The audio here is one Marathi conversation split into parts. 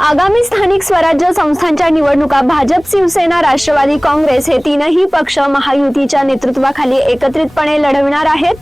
आगामी स्थानिक स्वराज्य संस्थांच्या निवडणुका भाजप शिवसेना राष्ट्रवादी काँग्रेस हे तीनही पक्ष महायुतीच्या नेतृत्वाखाली एकत्रितपणे लढविणार आहेत.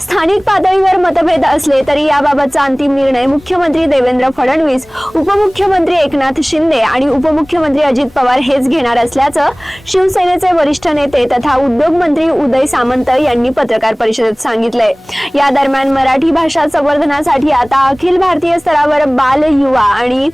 स्थानिक पातळीवर मतभेद असले तरी याबाबतचा अंतिम निर्णय मुख्यमंत्री देवेंद्र फडणवीस उपमुख्यमंत्री एकनाथ शिंदे आणि उपमुख्यमंत्री अजित पवार हेच घेणार असल्याचं शिवसेनेचे वरिष्ठ नेते तथा उद्योग मंत्री उदय सामंत यांनी पत्रकार परिषदेत सांगितलंय. या दरम्यान मराठी भाषा संवर्धनासाठी आता अखिल भारतीय स्तरावर बाल युवा आणि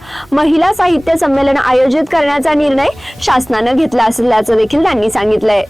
महिला साहित्य संमेलन आयोजित करण्याचा निर्णय शासनानं घेतला असल्याचं देखील त्यांनी सांगितलंय.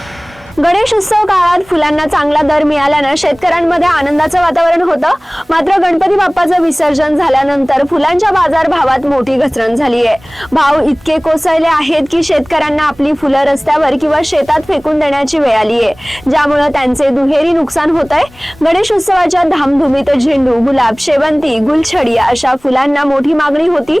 गणेश उत्सव काळात फुलांना चांगला दर मिळाल्यानं शेतकऱ्यांमध्ये आनंदाचं वातावरण होतं. मात्र गणपती बाप्पाचं विसर्जन झाल्यानंतर फुलांच्या बाजार भावात मोठी घसरण झाली आहे भाव इतके कोसळले आहेत की शेतकऱ्यांना आपली फुलं रस्त्यावर किंवा शेतात फेकून देण्याची वेळ आली आहे ज्यामुळे त्यांचे दुहेरी नुकसान होत आहे गणेश उत्सवाच्या धामधुमीत झेंडू गुलाब शेवंती गुलछडी अशा फुलांना मोठी मागणी होती.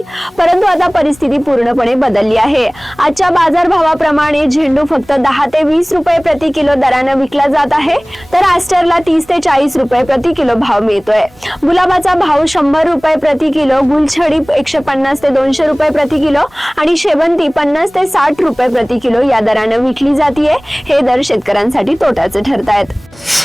परंतु आता परिस्थिती पूर्णपणे बदलली आहे. आजच्या बाजारभावाप्रमाणे झेंडू फक्त दहा ते वीस रुपये प्रति किलो दराने विकला जात आहे तर ॲस्टरला तीस ते चाळीस रुपये प्रति किलो भाव मिळतोय. गुलाबाचा भाव शंभर रुपये प्रति किलो गुलछडी एकशे पन्नास ते दोनशे रुपये प्रति किलो आणि शेवंती पन्नास ते साठ रुपये प्रति किलो या दराने विकली जातीये हे दर शेतकऱ्यांसाठी तोट्याचे ठरत आहेत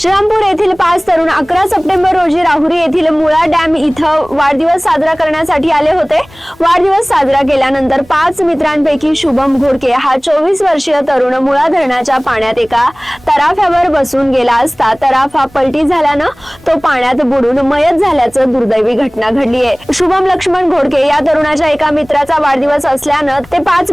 श्रीरामपूर येथील पाच तरुण अकरा सप्टेंबर रोजी राहुरी येथील मुळा डॅम इथं वाढदिवस साजरा करण्यासाठी आले होते. वाढदिवस साजरा केल्यानंतर पाच मित्रांपैकी शुभम घोडके हा चोवीस वर्षीय तरुण मुळा धरणाच्या पाण्यात एका तराफ्यावर बसून गेला असता तराफा पलटी झाल्यानं तो पाण्यात बुडून मयत झाल्याचं दुर्दैवी घटना घडली आहे. शुभम लक्ष्मण घोडके या तरुणाच्या एका मित्राचा वाढदिवस असल्यानं ते पाच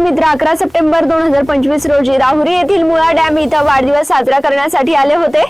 मित्र अकरा सप्टेंबर दोन हजार पंचवीस रोजी राहुरी येथील मुळा डॅम इथं वाढदिवस साजरा करण्यासाठी आले होते.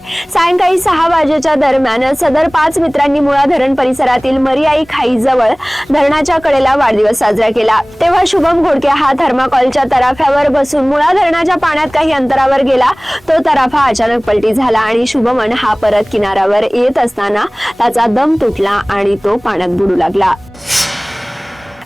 सायंकाळी सहा वाजेच्या दरम्यान सदर पाच मित्रांनी मुळा धरण परिसरातील मरियाई खाई जवळ धरणाच्या कडेला वाढदिवस साजरा केला. तेव्हा शुभम घोडके हा थर्माकॉलच्या तराफ्यावर बसून मुळा धरणाच्या पाण्यात काही अंतरावर गेला. तो तराफा अचानक पलटी झाला आणि शुभमन हा परत किनाऱ्यावर येत असताना त्याचा दम तुटला आणि तो पाण्यात बुडू लागला.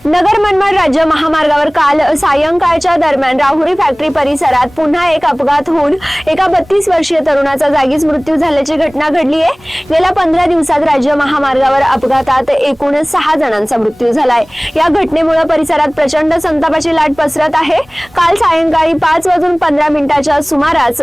नगर मनमाड राज्य महामार्गावर काल सायंकाळच्या दरम्यान राहुरी फॅक्टरी परिसरात पुन्हा एक अपघात होऊन एका बत्तीस वर्षीय तरुणाचा जागीच मृत्यू झाल्याची घटना घडली आहे. गेल्या पंधरा दिवसात राज्य महामार्गावर अपघातात एकूण सहा जणांचा मृत्यू झालाय. या घटनेमुळे परिसरात प्रचंड संतापाची लाट पसरत आहे. काल सायंकाळी पाच वाजून पंधरा मिनिटाच्या सुमारास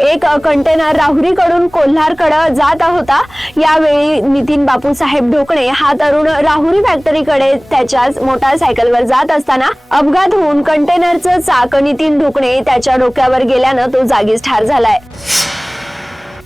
एक कंटेनर राहुरीकडून कोल्हारकडे जात होता. यावेळी नितीन बापूसाहेब ढोकणे हा तरुण राहुरी फॅक्टरीकडे त्याच्याच मोटारसायकलवर जात असताना अपघात होऊन कंटेनरचं चाकणीतील ढुकणे त्याच्या डोक्यावर गेल्यानं तो जागीच ठार झालाय.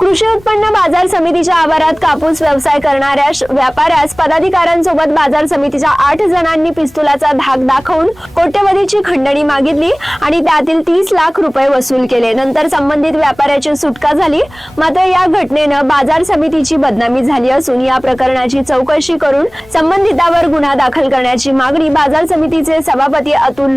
कृषी उत्पन्न बाजार समितीच्या आवारात कापूस व्यवसाय करणाऱ्या व्यापाऱ्यास पदाधिकाऱ्यांसोबत बाजार समितीच्या आठ जणांनी पिस्तुलाचा धाक दाखवून कोट्यवधीची खंडणी मागितली आणि त्यातील तीस लाख रुपये वसूल केले. नंतर संबंधित व्यापाऱ्याची सुटका झाली. मात्र या घटनेनं बाजार समितीची बदनामी झाली असून या प्रकरणाची चौकशी करून संबंधितावर गुन्हा दाखल करण्याची मागणी बाजार समितीचे सभापती अतुल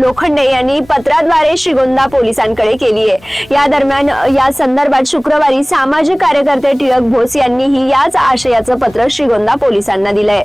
लोखंडे यांनी पत्राद्वारे श्रीगोंदा पोलिसांकडे केली आहे या दरम्यान या संदर्भात शुक्रवारी सामाजिक कार्यकर्ते टिळक भोस यांनीही याच आशयाचं पत्र श्रीगोंदा पोलिसांना दिलंय.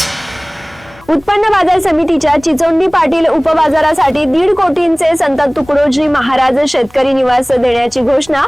उत्पन्न बाजार समितीच्या चिचोंडी पाटील उपबाजारासाठी दीड कोटींचे संत तुकडोजी महाराज शेतकरी निवास देण्याची घोषणा.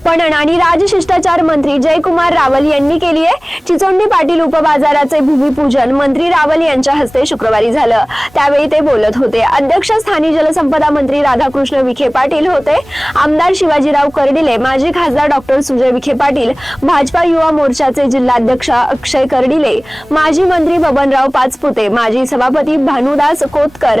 पणन आणि राजशिष्टाचार मंत्री जयकुमार रावल यांनी केली आहे. चिचोंडी पाटील उपबाजाराचे भूमिपूजन मंत्री रावल यांच्या हस्ते शुक्रवारी झालं. त्यावेळी ते बोलत होते. अध्यक्षस्थानी जलसंपदा मंत्री राधाकृष्ण विखे पाटील होते. आमदार शिवाजीराव कर्डिले माजी खासदार डॉक्टर सुजय विखे पाटील भाजपा युवा मोर्चाचे जिल्हाध्यक्ष अक्षय कर्डिले माजी मंत्री बबनराव पाचपुते माजी सभापती भानुदास कोतकर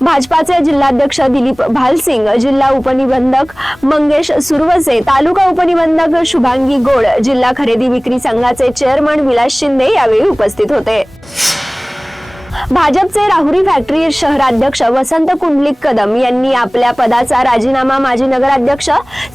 भाजपाचे जिल्हाध्यक्ष दिलीप भालसिंग जिल्हा उपनिबंधक मंगेश सुरवसे तालुका उपनिबंधक शुभांगी गोड जिल्हा खरेदी विक्री संघाचे चेअरमन विलास शिंदे यावेळी उपस्थित होते. भाजपचे राहुरी फॅक्टरी शहराध्यक्ष वसंत कुंडलिक कदम यांनी आपल्या पदाचा राजीनामा माजी नगराध्यक्ष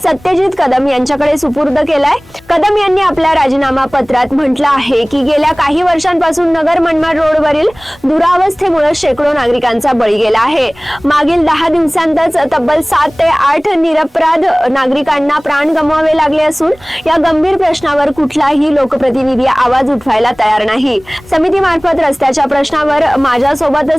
सत्यजित कदम यांच्याकडे सुपूर्द केलाय. कदम यांनी आपल्या राजीनामा पत्रात म्हटलं आहे की गेल्या काही वर्षांपासून नगर मनमाड रोडवरील दुरावस्थेमुळे शेकडो नागरिकांचा बळी गेला आहे. मागील दहा दिवसांतच तब्बल सात ते आठ निरपराध नागरिकांना प्राण गमवावे लागले असून या गंभीर प्रश्नावर कुठलाही लोकप्रतिनिधी आवाज उठवायला तयार नाही. समितीमार्फत रस्त्याच्या प्रश्नावर माझ्यासोबत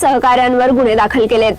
सहकाऱ्यांवर गुन्हे दाखल केलेत.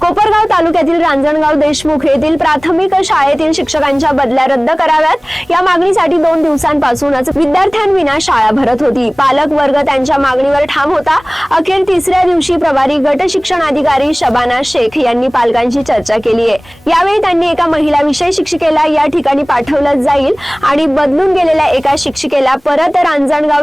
कोपरगाव तालुक्यातील रांजणगाव देशमुख येथील प्राथमिक शाळेतील शिक्षकांच्या बदल्या रद्द कराव्यात. या मागणीसाठी दोन दिवसांपासूनच विद्यार्थ्यांविना शाळा भरत होती. पालक वर्ग त्यांच्या मागणीवर ठाम होता. अखेर तिसऱ्या दिवशी प्रभारी गट शिक्षण अधिकारी शबाना शेख यांनी पालकांशी चर्चा केली आहे. यावेळी त्यांनी एका महिला विषय शिक्षिकेला या ठिकाणी पाठवलं जाईल आणि बदलून गेलेल्या एका शिक्षिकेला परत रांजणगाव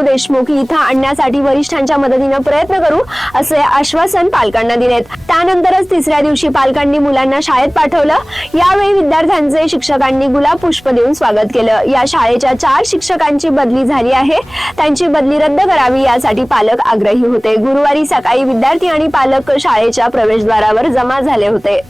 देशमुख इथं आणण्यासाठी वरिष्ठांच्या मदतीनं प्रयत्न करू असे आश्वासन पालकांना दिलेत. त्यानंतरच तिसऱ्या दिवशी पालकांनी मुलांना शाळेत पाठवलं. यावेळी विद्यार्थ्यांचे शिक्षकांनी गुलाब पुष्प देऊन स्वागत केलं. या शाळेच्या चार शिक्षकांची बदली झाली आहे. त्यांची बदली रद्द करावी यासाठी पालक आग्रही होते. गुरुवारी सकाळी विद्यार्थी आणि पालक शाळेच्या प्रवेशद्वारावर जमा झाले होते.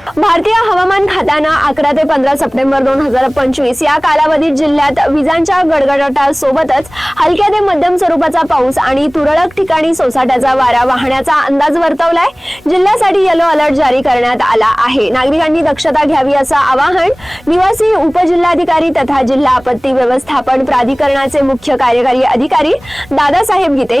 भारतीय हवामान खात्यानं अकरा ते पंधरा सप्टेंबर दोन हजार पंचवीस या कालावधीत जिल्ह्यात विजांच्या गडगडाटासोबतच हलक्या ते मध्यम स्वरूपाचा पाऊस आणि तुरळक ठिकाणी सोसाट्याचा वारा वाहण्याचा अंदाज वर्तवलाय. जिल्ह्यासाठी येलो अलर्ट जारी करण्यात आला आहे. नागरिकांनी दक्षता घ्यावी असं आवाहन निवासी उपजिल्हाधिकारी तथा जिल्हा आपत्ती व्यवस्थापन प्राधिकरणाचे मुख्य कार्यकारी अधिकारी दादासाहेब गीते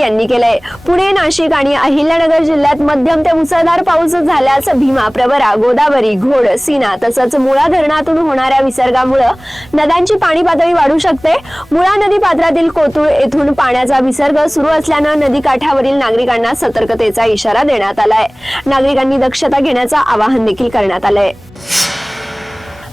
यांनी केलंय. पुणे नाशिक आणि अहिल्यानगर जिल्ह्यात मध्यम ते मुसळधार पाऊस झाल्यास भीमा प्रवरा गोदावरी घोड सीना तसंच मुळा धरणातून होणाऱ्या विसर्गामुळे नद्यांची पाणी पातळी वाढू शकते. मुळा नदी पात्रातील कोतुळ येथून पाण्याचा विसर्ग सुरू असल्यानं नदीकाठावरील नागरिकांना सतर्कतेचा इशारा देण्यात आलाय. नागरिकांनी दक्षता घेण्याचं आवाहन देखील करण्यात आलंय.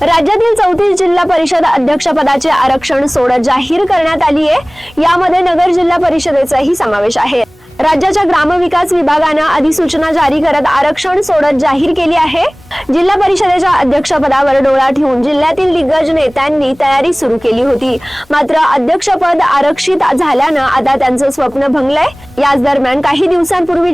राज्यातील चौतीस जिल्हा परिषद अध्यक्षपदाचे आरक्षण सोडत जाहीर करण्यात आली आहे यामध्ये नगर जिल्हा परिषदेचाही समावेश आहे. राज्याच्या ग्रामविकास विभागानं अधिसूचना जारी करत आरक्षण सोडत जाहीर केली आहे. जिल्हा परिषदेच्या अध्यक्षपदावर डोळा ठेवून जिल्ह्यातील दिग्गज नेत्यांनी तयारी सुरू केली होती. मात्र अध्यक्षपद आरक्षित झाल्यानं आता त्यांचं स्वप्न भंगलंय. याच दरम्यान काही दिवसांपूर्वी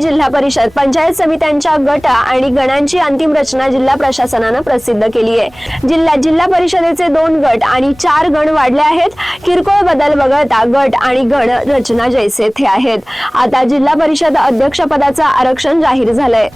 जिल्हा परिषद पंचायत समित्यांच्या गट आणि गणांची अंतिम रचना जिल्हा प्रशासनानं प्रसिद्ध केली आहे जिल्ह्यात जिल्हा परिषदेचे दोन गट आणि चार गण वाढले आहेत. किरकोळ बदल वगळता गट आणि गण रचना जैसे थे आहेत. आता जिल्हा परिषद अध्यक्षपदाचं आरक्षण जाहीर झालंय.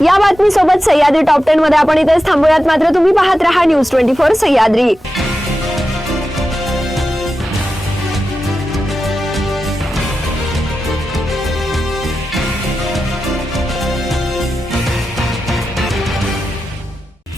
या बातमीसोबत सह्याद्री टॉप टेन मध्ये आपण इथेच थांबूयात. मात्र तुम्ही पाहत रहा news twenty four Sahyadri.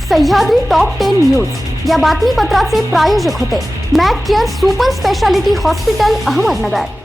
Sahyadri top ten news या बातमीपत्राचे प्रायोजक होते. Mac care super speciality hospital Ahmednagar.